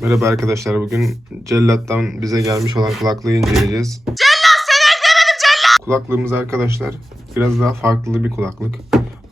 Merhaba arkadaşlar. Bugün Cellat'tan bize gelmiş olan kulaklığı inceleyeceğiz. Cellat seni eklemedim Cellat! Kulaklığımız arkadaşlar biraz daha farklı bir kulaklık.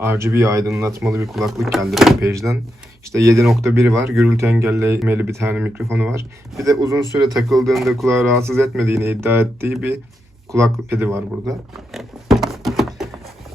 RGB aydınlatmalı bir kulaklık geldi Rampage'den. İşte 7.1 var. Gürültü engellemeli bir tane mikrofonu var. Bir de uzun süre takıldığında kulağı rahatsız etmediğini iddia ettiği bir kulaklık pedi var burada.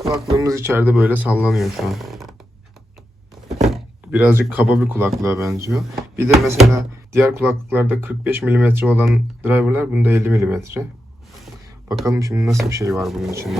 Kulaklığımız içeride böyle sallanıyor şu an. Birazcık kaba bir kulaklığa benziyor. Bir de mesela diğer kulaklıklarda 45 mm olan driverlar bunda 50 mm. Bakalım şimdi nasıl bir şey var bunun içinde.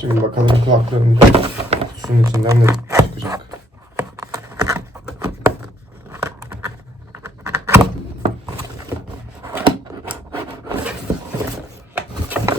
Şimdi bakalım kulaklığın kutusunun içinden ne çıkacak.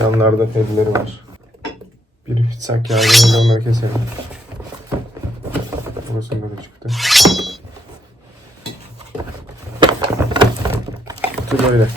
Yanlarda pedleri var. Bir fitsak yardımıyla onları keselim. Burasında da çıktı. Kutu böyle.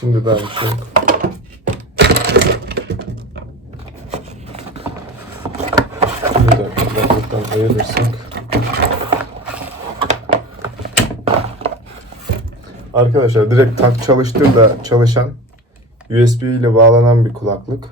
Şimdi daha bir şey yok. Şimdi de ayırırsak. Arkadaşlar direkt tak çalıştır da çalışan USB ile bağlanan bir kulaklık.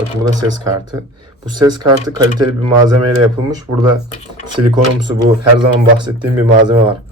Bakın bu da ses kartı. Bu ses kartı kaliteli bir malzemeyle yapılmış. Burada silikonumsu bu her zaman bahsettiğim bir malzeme var.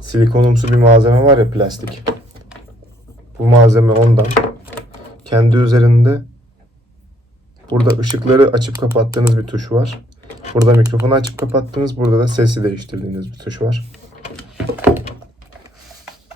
Silikonumsu bir malzeme var ya plastik. Bu malzeme ondan. Kendi üzerinde burada ışıkları açıp kapattığınız bir tuş var. Burada mikrofonu açıp kapattığınız, burada da sesi değiştirdiğiniz bir tuş var.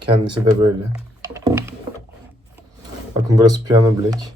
Kendisi de böyle. Bakın burası piyano black.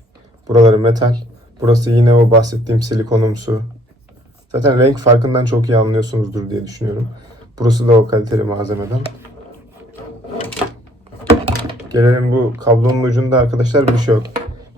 Buraları metal. Burası yine o bahsettiğim silikonumsu. Zaten renk farkından çok iyi anlıyorsunuzdur diye düşünüyorum. Burası da o kaliteli malzemeden. Gelelim bu kablonun ucunda arkadaşlar bir şey yok.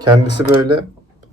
Kendisi böyle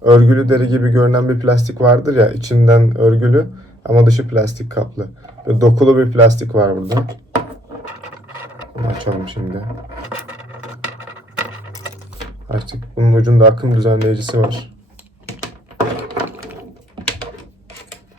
örgülü deri gibi görünen bir plastik vardır ya içinden örgülü ama dışı plastik kaplı. Böyle dokulu bir plastik var burada. Bunu açalım şimdi. Artık bunun ucunda akım düzenleyicisi var.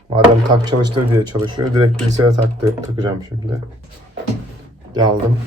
Madem tak çalıştır diye çalışıyor. Direkt bilgisayara taktı, takacağım şimdi. Geldim.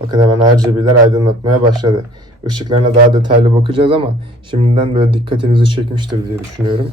Bakın hemen RGB'ler aydınlatmaya başladı. Işıklarına daha detaylı bakacağız ama şimdiden böyle dikkatinizi çekmiştir diye düşünüyorum.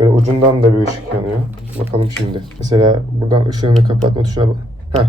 Böyle ucundan da bir ışık yanıyor. Bakalım şimdi. Mesela buradan ışığını kapatma tuşuna bak. Heh.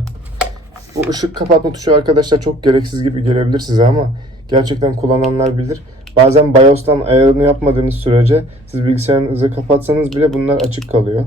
Bu ışık kapatma tuşu arkadaşlar çok gereksiz gibi gelebilir size ama gerçekten kullananlar bilir. Bazen BIOS'tan ayarını yapmadığınız sürece siz bilgisayarınızı kapatsanız bile bunlar açık kalıyor.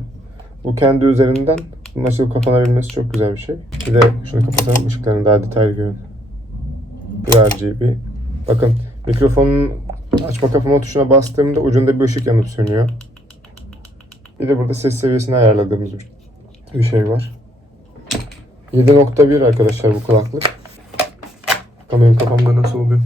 Bu kendi üzerinden bunun açılıp kapanabilmesi çok güzel bir şey. Bir de şunu kapatalım ışıklarını daha detaylı görün. Bu RGB. Bakın mikrofonun açma kapama tuşuna bastığımda ucunda bir ışık yanıp sönüyor. Bir de burada ses seviyesini ayarladığımız bir- şey var. 7.1 arkadaşlar bu kulaklık. Benim kafamda nasıl oluyor.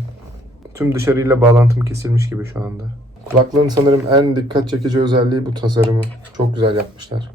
Tüm dışarıyla bağlantım kesilmiş gibi şu anda. Kulaklığın sanırım en dikkat çekici özelliği bu tasarımı. Çok güzel yapmışlar.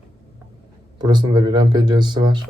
Burasında bir RAM penceresi var.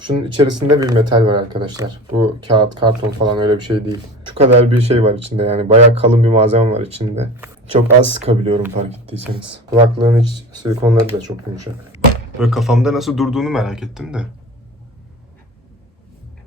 Şunun içerisinde bir metal var arkadaşlar. Bu kağıt, karton falan öyle bir şey değil. Şu kadar bir şey var içinde yani. Bayağı kalın bir malzeme var içinde. Çok az sıkabiliyorum fark ettiyseniz. Kulaklığın iç silikonları da çok yumuşak. Böyle kafamda nasıl durduğunu merak ettim de.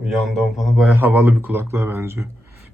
Yandan falan bayağı havalı bir kulaklığa benziyor.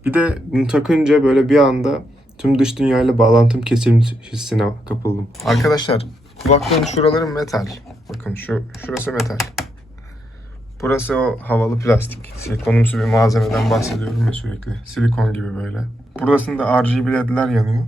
Bir de bunu takınca böyle bir anda tüm dış dünyayla bağlantım kesilmiş hissine kapıldım. Arkadaşlar kulaklığın şuraları metal. Bakın şu şurası metal. Burası o havalı plastik. Silikonumsu bir malzemeden bahsediyorum ya sürekli. Silikon gibi böyle. Burasında RGB ledler yanıyor.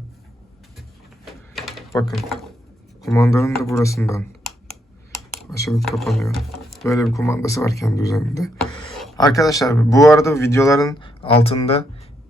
Bakın. Kumandanın da burasından açılıp kapanıyor. Böyle bir kumandası var kendi üzerinde. Arkadaşlar bu arada videoların altında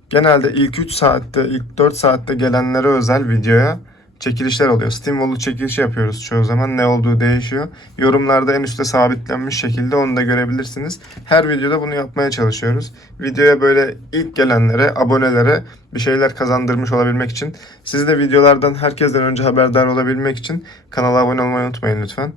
genelde ilk 3 saatte, ilk 4 saatte gelenlere özel videoya çekilişler oluyor. Steamwall'u çekilişi yapıyoruz çoğu zaman. Ne olduğu değişiyor. Yorumlarda en üstte sabitlenmiş şekilde onu da görebilirsiniz. Her videoda bunu yapmaya çalışıyoruz. Videoya böyle ilk gelenlere, abonelere bir şeyler kazandırmış olabilmek için. Siz de videolardan herkesten önce haberdar olabilmek için kanala abone olmayı unutmayın lütfen.